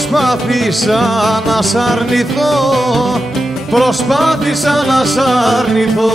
Προσπάθησα να σ' αρνηθώ Προσπάθησα να σ' αρνηθώ.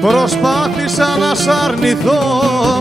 Προσπάθησα να σ' αρνηθώ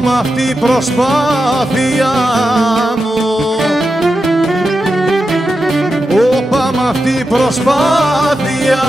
μ' αυτή προσπάθεια προσπάθεια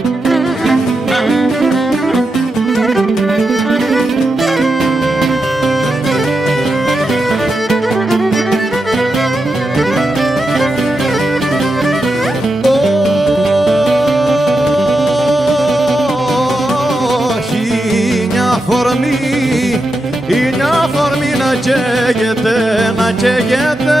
καίγεται, να καίγεται.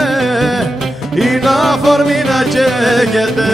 Είναι αφορμή να καίγεται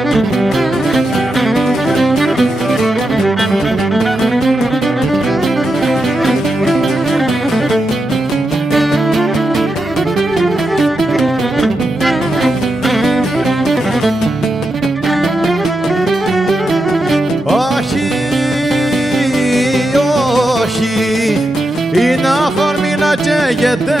καίγεται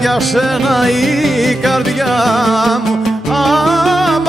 για σένα η καρδιά μου. Αμάν,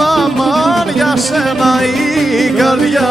αμάν για σένα η καρδιά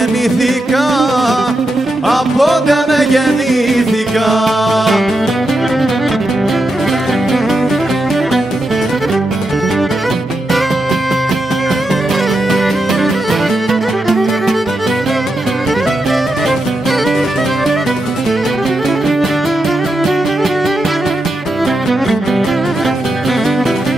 γεννήθηκα από ναι γεννήθηκα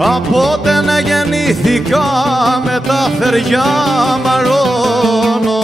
Από να γεννήθηκα με τα θεριά μαλώνω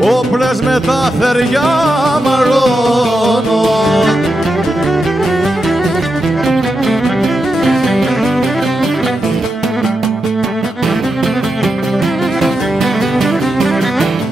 όπλες με τα θεριά μαλώνω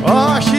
Άχι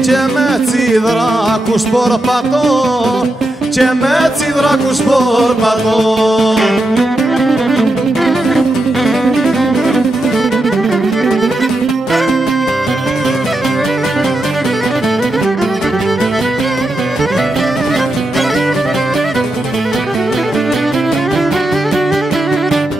και με τσιδράκους πορπατώ και με τσιδράκους πορπατώ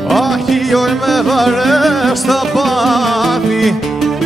Αχ, με βαρέ στα πάθη.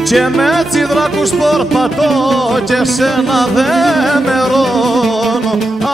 Και με τσιδράκους πορπατώ και σένα δε μερώνω αμάν, αμάν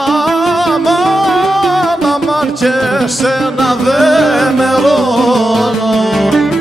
και σένα δε μερώνω Ελάχιος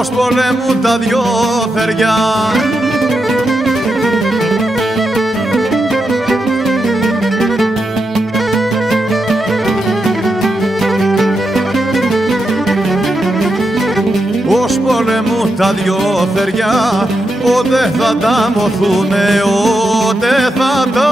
πως πολεμούν τα δυο θεριά. Ως πολεμούν τα δυο θεριά, ότε θα τα μοθούνε, ότε θα τα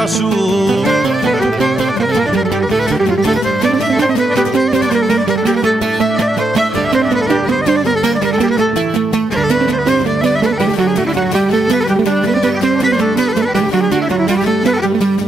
μοθούνε. σου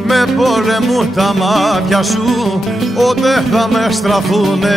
Με πόλεμου τα μάτια σου Ότε θα με στραφούνε,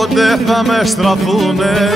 ότε θα με στραφούνε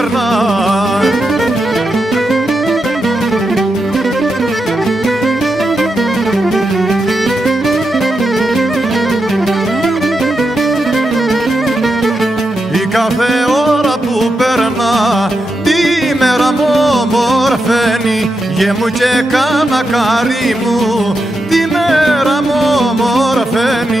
ομορφαίνει γε μου και κάνα καρύ μου τη μέρα μου ομορφαίνει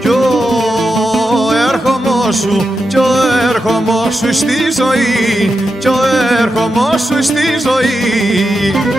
Κι ο έρχομός σου, κι ο έρχομός σου στη ζωή, κι ο έρχομός σου στη ζωή.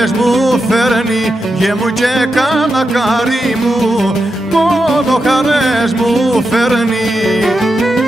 Χαρές μου φέρνει γε μου και κάνα καρύ μου. Μόνο χαρές μου φέρνει